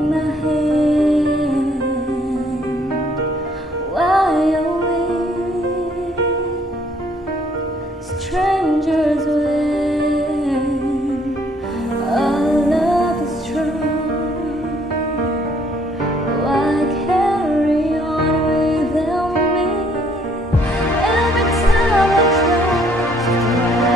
my head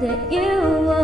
that you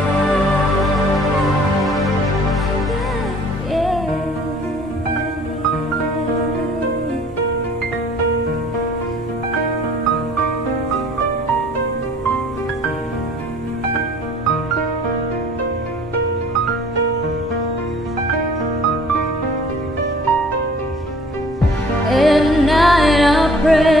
breath.